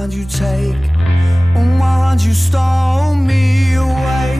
hand you take, one hand you stole me away.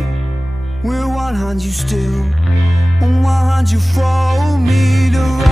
With one hand you steal, one hand you throw me to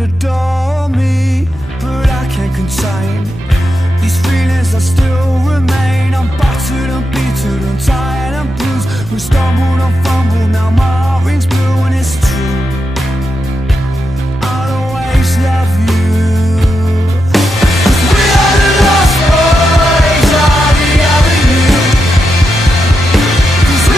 adore me, but I can't contain these feelings I still.